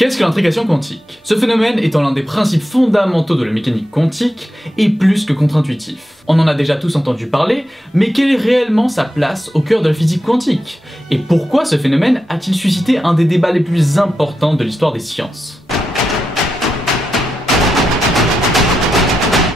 Qu'est-ce que l'intrication quantique Ce phénomène étant l'un des principes fondamentaux de la mécanique quantique est plus que contre-intuitif. On en a déjà tous entendu parler, mais quelle est réellement sa place au cœur de la physique quantique Et pourquoi ce phénomène a-t-il suscité un des débats les plus importants de l'histoire des sciences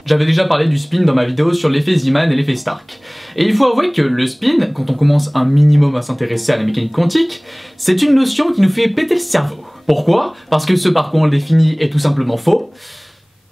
J'avais déjà parlé du spin dans ma vidéo sur l'effet Zeeman et l'effet Stark. Et il faut avouer que le spin, quand on commence un minimum à s'intéresser à la mécanique quantique, c'est une notion qui nous fait péter le cerveau. Pourquoi? Parce que ce par quoi on le définit est tout simplement faux.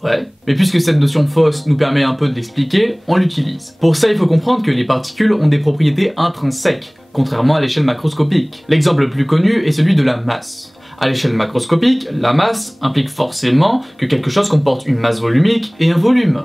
Ouais. Mais puisque cette notion fausse nous permet un peu de l'expliquer, on l'utilise. Pour ça, il faut comprendre que les particules ont des propriétés intrinsèques, contrairement à l'échelle macroscopique. L'exemple le plus connu est celui de la masse. À l'échelle macroscopique, la masse implique forcément que quelque chose comporte une masse volumique et un volume.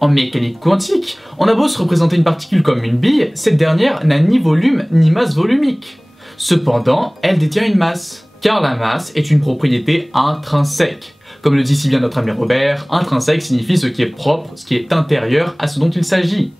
En mécanique quantique, on a beau se représenter une particule comme une bille, cette dernière n'a ni volume ni masse volumique. Cependant, elle détient une masse car la masse est une propriété intrinsèque. Comme le dit si bien notre ami Robert, intrinsèque signifie ce qui est propre, ce qui est intérieur à ce dont il s'agit.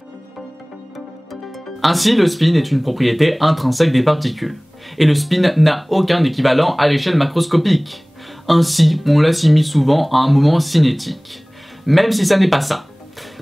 Ainsi, le spin est une propriété intrinsèque des particules. Et le spin n'a aucun équivalent à l'échelle macroscopique. Ainsi, on l'assimile souvent à un moment cinétique. Même si ça n'est pas ça.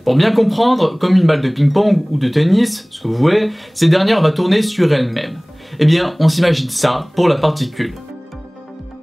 Pour bien comprendre, comme une balle de ping-pong ou de tennis, ce que vous voulez, ces dernières va tourner sur elle-même. Eh bien, on s'imagine ça pour la particule.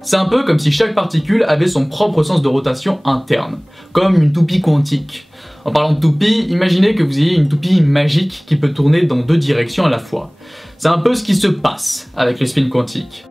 C'est un peu comme si chaque particule avait son propre sens de rotation interne, comme une toupie quantique. En parlant de toupie, imaginez que vous ayez une toupie magique qui peut tourner dans deux directions à la fois. C'est un peu ce qui se passe avec le spin quantique.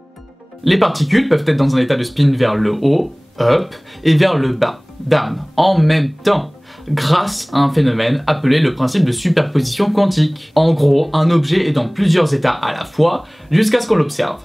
Les particules peuvent être dans un état de spin vers le haut, up, et vers le bas, down, en même temps, grâce à un phénomène appelé le principe de superposition quantique. En gros, un objet est dans plusieurs états à la fois, jusqu'à ce qu'on l'observe.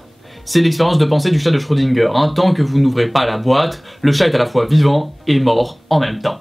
C'est l'expérience de pensée du chat de Schrödinger. Tant que vous n'ouvrez pas la boîte, le chat est à la fois vivant et mort en même temps.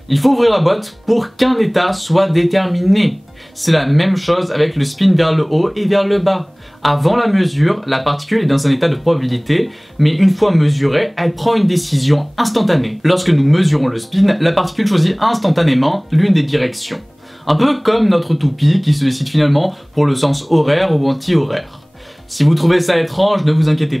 Il faut ouvrir la boîte pour qu'un état soit déterminé. C'est la même chose avec le spin vers le haut et vers le bas. Avant la mesure, la particule est dans un état de probabilité, mais une fois mesurée, elle prend une décision instantanée. Lorsque nous mesurons le spin, la particule choisit instantanément l'une des directions. Un peu comme notre toupie qui se décide finalement pour le sens horaire ou anti-horaire. Si vous trouvez ça étrange, ne vous inquiétez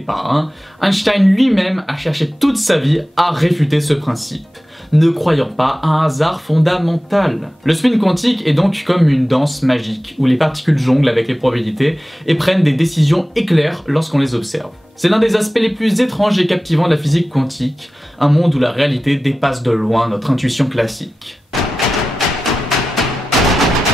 pas. Hein. Einstein lui-même a cherché toute sa vie à réfuter ce principe ne croyant pas à un hasard fondamental. Le spin quantique est donc comme une danse magique, où les particules jonglent avec les probabilités et prennent des décisions éclairs lorsqu'on les observe. C'est l'un des aspects les plus étranges et captivants de la physique quantique, un monde où la réalité dépasse de loin notre intuition classique.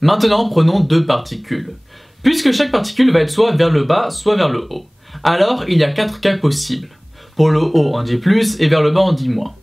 Maintenant prenons deux particules puisque chaque particule va être soit vers le bas, soit vers le haut. Alors, il y a quatre cas possibles. Pour le haut, on dit plus, et vers le bas, on dit moins.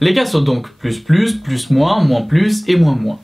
Les cas sont donc plus plus, plus moins, moins plus et moins moins.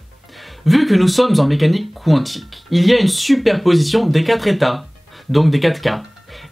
Vu que nous sommes en mécanique quantique, il y a une superposition des quatre états, donc des quatre cas.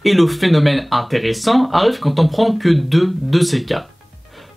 Et le phénomène intéressant arrive quand on prend que deux de ces cas.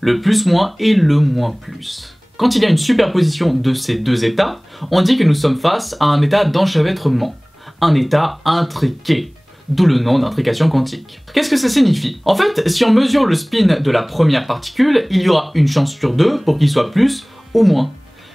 Le plus moins et le moins plus. Quand il y a une superposition de ces deux états, on dit que nous sommes face à un état d'enchevêtrement un état intriqué, d'où le nom d'intrication quantique. Qu'est-ce que ça signifie? En fait, si on mesure le spin de la première particule, il y aura une chance sur deux pour qu'il soit plus ou moins.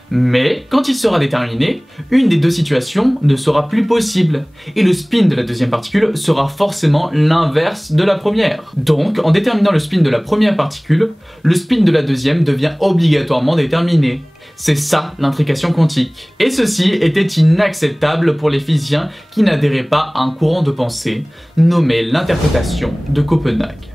Mais quand il sera déterminé, une des deux situations ne sera plus possible, et le spin de la deuxième particule sera forcément l'inverse de la première. Donc, en déterminant le spin de la première particule, le spin de la deuxième devient obligatoirement déterminé. C'est ça l'intrication quantique. Et ceci était inacceptable pour les physiciens qui n'adhéraient pas à un courant de pensée nommé l'interprétation de Copenhague.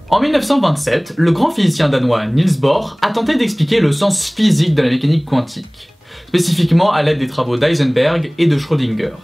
En 1927, le grand physicien danois Niels Bohr a tenté d'expliquer le sens physique de la mécanique quantique spécifiquement à l'aide des travaux d'Eisenberg et de Schrödinger.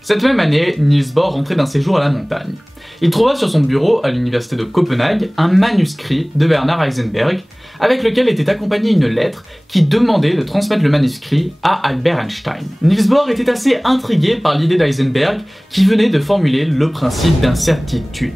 Cette même année, Niels Bohr rentrait d'un séjour à la montagne. Il trouva sur son bureau à l'université de Copenhague un manuscrit de Bernard Heisenberg avec lequel était accompagnée une lettre qui demandait de transmettre le manuscrit à Albert Einstein. Niels Bohr était assez intrigué par l'idée d'Eisenberg qui venait de formuler le principe d'incertitude.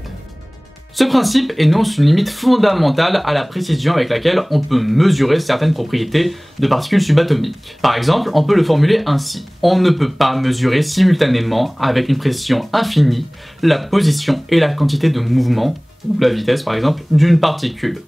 Ce principe énonce une limite fondamentale à la précision avec laquelle on peut mesurer certaines propriétés de particules subatomiques. Par exemple, on peut le formuler ainsi. On ne peut pas mesurer simultanément, avec une précision infinie, la position et la quantité de mouvement, ou la vitesse par exemple, d'une particule.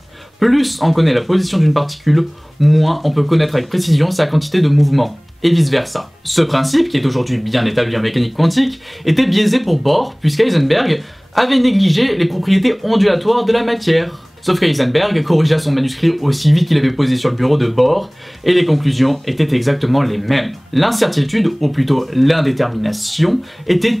Plus on connaît la position d'une particule, moins on peut connaître avec précision sa quantité de mouvement et vice-versa. Ce principe, qui est aujourd'hui bien établi en mécanique quantique, était biaisé pour Bohr, puisqu'Eisenberg avait négligé les propriétés ondulatoires de la matière. Sauf qu'Heisenberg corrigea son manuscrit aussi vite qu'il avait posé sur le bureau de Bohr, et les conclusions étaient exactement les mêmes. L'incertitude, ou plutôt l'indétermination, était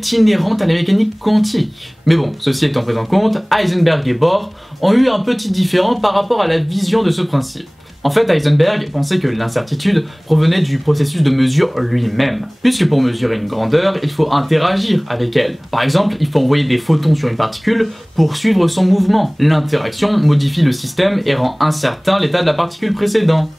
inhérente à la mécanique quantique. Mais bon, ceci étant pris en compte, Heisenberg et Bohr ont eu un petit différent par rapport à la vision de ce principe. En fait, Heisenberg pensait que l'incertitude provenait du processus de mesure lui-même, puisque pour mesurer une grandeur, il faut interagir avec elle. Par exemple, il faut envoyer des photons sur une particule pour suivre son mouvement. L'interaction modifie le système et rend incertain l'état de la particule précédent.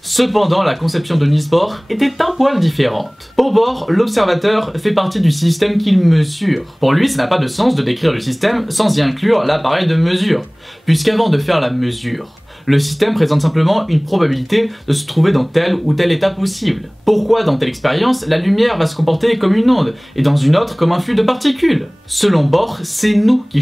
Cependant, la conception de Niels était un poil différente. Pour Bohr, l'observateur fait partie du système qu'il mesure. Pour lui, ça n'a pas de sens de décrire le système sans y inclure l'appareil de mesure, puisqu'avant de faire la mesure, le système présente simplement une probabilité de se trouver dans tel ou tel état possible. Pourquoi dans telle expérience, la lumière va se comporter comme une onde et dans une autre comme un flux de particules? Selon Bohr, c'est nous qui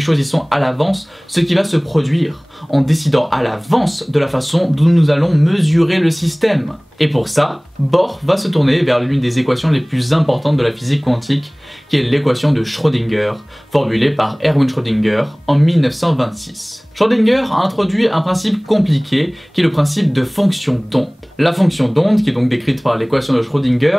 choisissons à l'avance ce qui va se produire, en décidant à l'avance de la façon dont nous allons mesurer le système. Et pour ça, Bohr va se tourner vers l'une des équations les plus importantes de la physique quantique, qui est l'équation de Schrödinger, formulée par Erwin Schrödinger en 1926. Schrödinger a introduit un principe compliqué qui est le principe de fonction d'onde. La fonction d'onde, qui est donc décrite par l'équation de Schrödinger,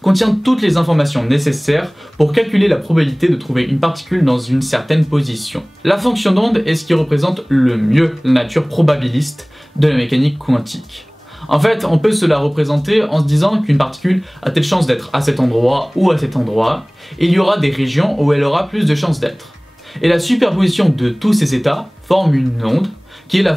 contient toutes les informations nécessaires pour calculer la probabilité de trouver une particule dans une certaine position. La fonction d'onde est ce qui représente le mieux la nature probabiliste de la mécanique quantique. En fait, on peut se la représenter en se disant qu'une particule a telle chance d'être à cet endroit ou à cet endroit, il y aura des régions où elle aura plus de chances d'être. Et la superposition de tous ces états forme une onde, qui est la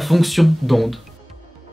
fonction d'onde.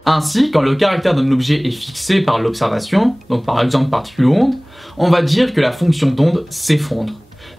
Ainsi, quand le caractère d'un objet est fixé par l'observation, donc par exemple particule ou onde, on va dire que la fonction d'onde s'effondre,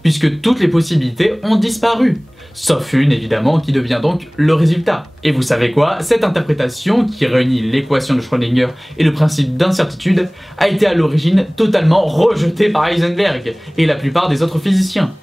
puisque toutes les possibilités ont disparu, sauf une évidemment qui devient donc le résultat. Et vous savez quoi? Cette interprétation, qui réunit l'équation de Schrödinger et le principe d'incertitude, a été à l'origine totalement rejetée par Heisenberg et la plupart des autres physiciens.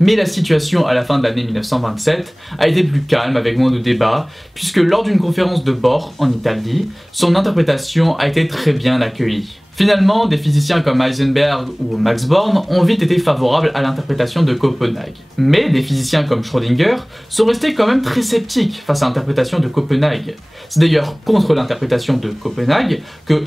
Mais la situation à la fin de l'année 1927 a été plus calme avec moins de débats, puisque lors d'une conférence de Bohr en Italie, son interprétation a été très bien accueillie. Finalement, des physiciens comme Heisenberg ou Max Born ont vite été favorables à l'interprétation de Copenhague. Mais des physiciens comme Schrödinger sont restés quand même très sceptiques face à l'interprétation de Copenhague. C'est d'ailleurs contre l'interprétation de Copenhague que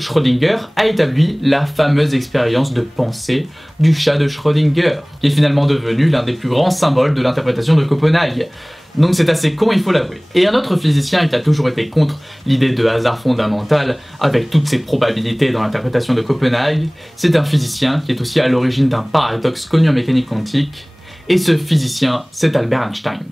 Schrödinger a établi la fameuse expérience de pensée du chat de Schrödinger, qui est finalement devenu l'un des plus grands symboles de l'interprétation de Copenhague. Donc c'est assez con, il faut l'avouer. Et un autre physicien qui a toujours été contre l'idée de hasard fondamental, avec toutes ses probabilités dans l'interprétation de Copenhague, c'est un physicien qui est aussi à l'origine d'un paradoxe connu en mécanique quantique, et ce physicien, c'est Albert Einstein.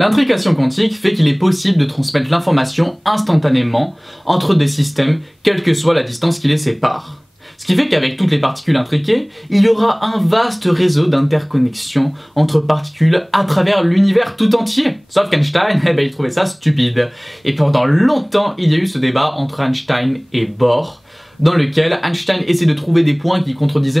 L'intrication quantique fait qu'il est possible de transmettre l'information instantanément entre des systèmes, quelle que soit la distance qui les sépare. Ce qui fait qu'avec toutes les particules intriquées, il y aura un vaste réseau d'interconnexions entre particules à travers l'univers tout entier. Sauf qu'Einstein, eh ben, il trouvait ça stupide. Et pendant longtemps, il y a eu ce débat entre Einstein et Bohr, dans lequel Einstein essaie de trouver des points qui contredisaient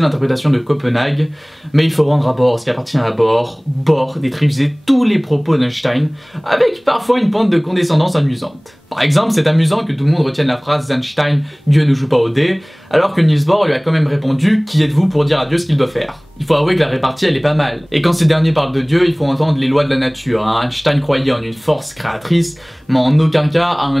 l'interprétation de Copenhague, mais il faut rendre à Bohr ce qui appartient à Bohr, Bohr détrivisait tous les propos d'Einstein, avec parfois une pointe de condescendance amusante. Par exemple, c'est amusant que tout le monde retienne la phrase d'Einstein « Dieu ne joue pas au dé », alors que Niels Bohr lui a quand même répondu « Qui êtes-vous pour dire à Dieu ce qu'il doit faire ?» Il faut avouer que la répartie elle est pas mal. Et quand ces derniers parlent de Dieu, il faut entendre les lois de la nature. Hein. Einstein croyait en une force créatrice, mais en aucun cas à un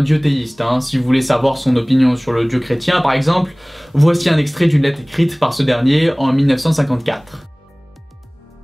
dieu théiste. Hein. Si vous voulez savoir son opinion sur le dieu chrétien par exemple, voici un extrait d'une lettre écrite par ce dernier en 1954.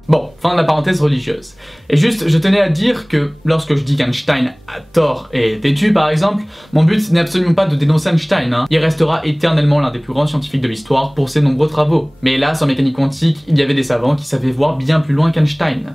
Bon, fin de la parenthèse religieuse. Et juste, je tenais à dire que lorsque je dis qu'Einstein a tort et est têtu par exemple, mon but n'est absolument pas de dénoncer Einstein, hein. il restera éternellement l'un des plus grands scientifiques de l'histoire pour ses nombreux travaux. Mais hélas, en mécanique quantique, il y avait des savants qui savaient voir bien plus loin qu'Einstein.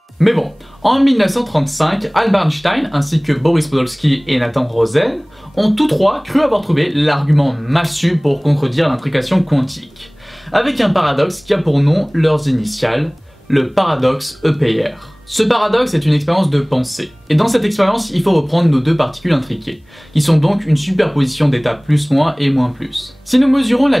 Mais bon, en 1935, Albert Einstein ainsi que Boris Podolsky et Nathan Rosen ont tous trois cru avoir trouvé l'argument massu pour contredire l'intrication quantique avec un paradoxe qui a pour nom leurs initiales, le paradoxe EPR. Ce paradoxe est une expérience de pensée, et dans cette expérience, il faut reprendre nos deux particules intriquées, qui sont donc une superposition d'états plus-moins et moins-plus. Si nous mesurons la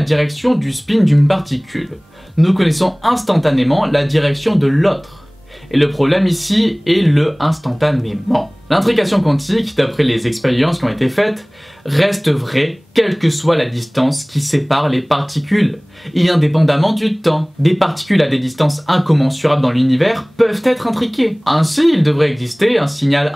direction du spin d'une particule, nous connaissons instantanément la direction de l'autre. Et le problème ici est le instantanément. L'intrication quantique, d'après les expériences qui ont été faites, reste vraie quelle que soit la distance qui sépare les particules. Et indépendamment du temps, des particules à des distances incommensurables dans l'univers peuvent être intriquées. Ainsi, il devrait exister un signal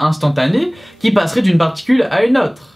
instantané qui passerait d'une particule à une autre.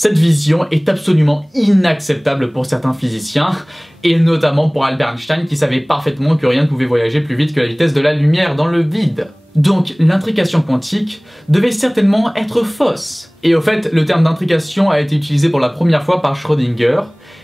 Cette vision est absolument inacceptable pour certains physiciens, et notamment pour Albert Einstein qui savait parfaitement que rien ne pouvait voyager plus vite que la vitesse de la lumière dans le vide. Donc l'intrication quantique devait certainement être fausse. Et au fait, le terme d'intrication a été utilisé pour la première fois par Schrödinger,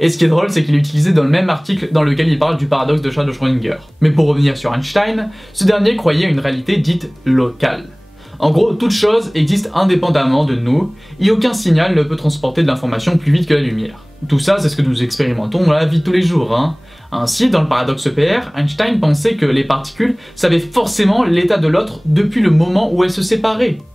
et ce qui est drôle, c'est qu'il est utilisé dans le même article dans lequel il parle du paradoxe de Schrödinger. Mais pour revenir sur Einstein, ce dernier croyait à une réalité dite locale. En gros, toute chose existe indépendamment de nous, et aucun signal ne peut transporter de l'information plus vite que la lumière. Tout ça, c'est ce que nous expérimentons dans la vie tous les jours. Hein. Ainsi, dans le paradoxe EPR, Einstein pensait que les particules savaient forcément l'état de l'autre depuis le moment où elles se séparaient.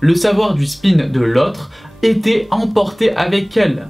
Le savoir du spin de l'autre était emporté avec elles.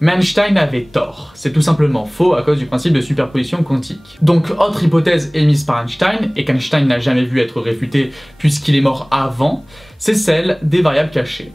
Mais Einstein avait tort. C'est tout simplement faux à cause du principe de superposition quantique. Donc, autre hypothèse émise par Einstein, et qu'Einstein n'a jamais vu être réfutée puisqu'il est mort avant, c'est celle des variables cachées.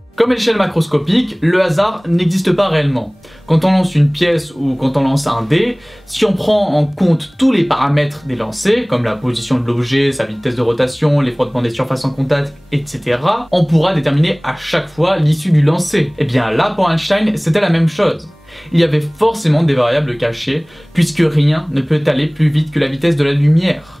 Comme échelle macroscopique, le hasard n'existe pas réellement. Quand on lance une pièce ou quand on lance un dé, si on prend en compte tous les paramètres des lancers, comme la position de l'objet, sa vitesse de rotation, les frottements des surfaces en contact, etc., on pourra déterminer à chaque fois l'issue du lancer. Et eh bien là, pour Einstein, c'était la même chose. Il y avait forcément des variables cachées, puisque rien ne peut aller plus vite que la vitesse de la lumière.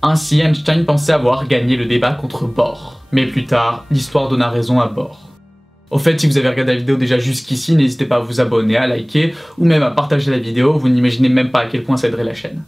Ainsi, Einstein pensait avoir gagné le débat contre Bohr. Mais plus tard, l'histoire donna raison à Bohr. Au fait, si vous avez regardé la vidéo déjà jusqu'ici, n'hésitez pas à vous abonner, à liker ou même à partager la vidéo, vous n'imaginez même pas à quel point ça aiderait la chaîne.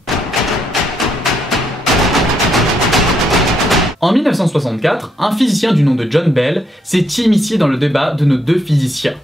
En 1964, un physicien du nom de John Bell s'est immiscé dans le débat de nos deux physiciens,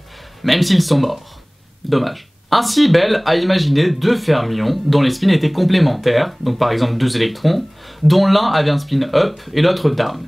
même s'ils sont morts. Dommage. Ainsi, Bell a imaginé deux fermions dont les spins étaient complémentaires, donc par exemple deux électrons, dont l'un avait un spin up et l'autre down.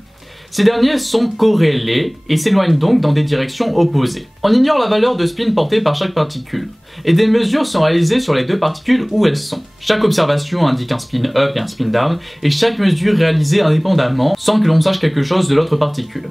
Ces derniers sont corrélés et s'éloignent donc dans des directions opposées. On ignore la valeur de spin portée par chaque particule, et des mesures sont réalisées sur les deux particules où elles sont. Chaque observation indique un spin up et un spin down, et chaque mesure réalisée indépendamment sans que l'on sache quelque chose de l'autre particule.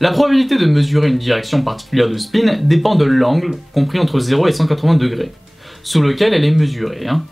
La probabilité de mesurer une direction particulière de spin dépend de l'angle, compris entre 0 et 180 degrés, sous lequel elle est mesurée. Hein.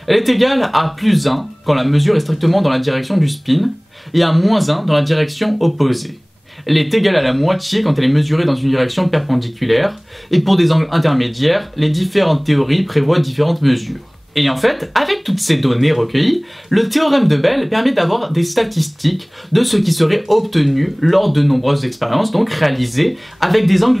Elle est égale à plus 1 quand la mesure est strictement dans la direction du spin, et à moins 1 dans la direction opposée. Elle est égale à la moitié quand elle est mesurée dans une direction perpendiculaire, et pour des angles intermédiaires, les différentes théories prévoient différentes mesures. Et en fait, avec toutes ces données recueillies, le théorème de Bell permet d'avoir des statistiques de ce qui serait obtenu lors de nombreuses expériences, donc réalisées avec des angles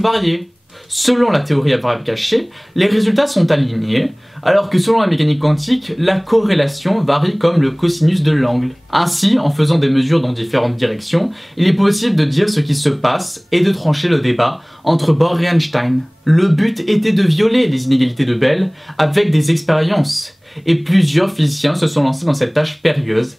variés. Selon la théorie à variable cachée, les résultats sont alignés, alors que selon la mécanique quantique, la corrélation varie comme le cosinus de l'angle. Ainsi, en faisant des mesures dans différentes directions, il est possible de dire ce qui se passe et de trancher le débat entre Bohr et Einstein. Le but était de violer les inégalités de Bell avec des expériences et plusieurs physiciens se sont lancés dans cette tâche périlleuse,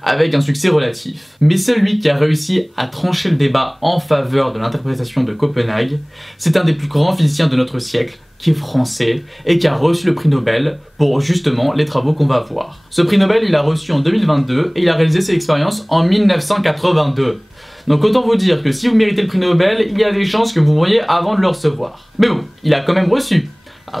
avec un succès relatif. Mais celui qui a réussi à trancher le débat en faveur de l'interprétation de Copenhague, c'est un des plus grands physiciens de notre siècle, qui est français, et qui a reçu le prix Nobel pour justement les travaux qu'on va voir. Ce prix Nobel, il a reçu en 2022, et il a réalisé ses expériences en 1982. Donc autant vous dire que si vous méritez le prix Nobel, il y a des chances que vous voyez avant de le recevoir. Mais bon, il a quand même reçu à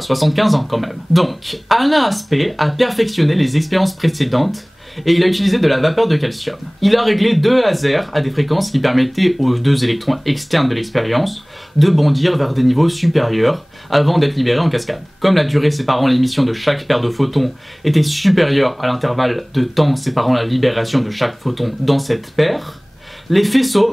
75 ans quand même. Donc, Alain Aspect a perfectionné les expériences précédentes et il a utilisé de la vapeur de calcium. Il a réglé deux lasers à des fréquences qui permettaient aux deux électrons externes de l'expérience de bondir vers des niveaux supérieurs avant d'être libérés en cascade. Comme la durée séparant l'émission de chaque paire de photons était supérieure à l'intervalle de temps séparant la libération de chaque photon dans cette paire, les faisceaux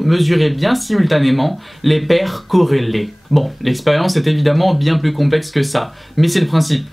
mesuraient bien simultanément les paires corrélées. Bon, l'expérience est évidemment bien plus complexe que ça, mais c'est le principe.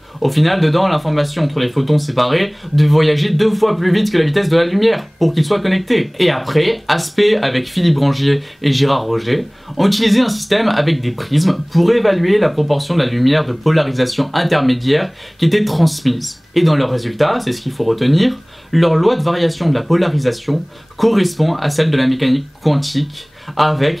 Au final, dedans, l'information entre les photons séparés devait voyager deux fois plus vite que la vitesse de la lumière pour qu'ils soient connectés. Et après, Aspect, avec Philippe Brangier et Girard Roger, ont utilisé un système avec des prismes pour évaluer la proportion de la lumière de polarisation intermédiaire qui était transmise. Et dans leurs résultats, c'est ce qu'il faut retenir, leur loi de variation de la polarisation correspond à celle de la mécanique quantique avec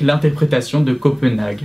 l'interprétation de Copenhague.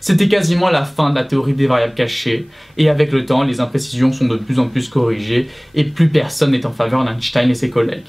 C'était quasiment la fin de la théorie des variables cachées, et avec le temps, les imprécisions sont de plus en plus corrigées, et plus personne n'est en faveur d'Einstein et ses collègues.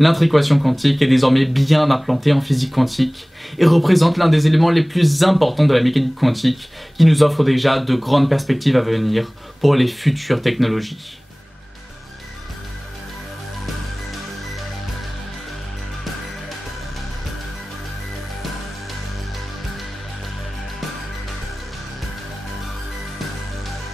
L'intriquation quantique est désormais bien implantée en physique quantique et représente l'un des éléments les plus importants de la mécanique quantique qui nous offre déjà de grandes perspectives à venir pour les futures technologies.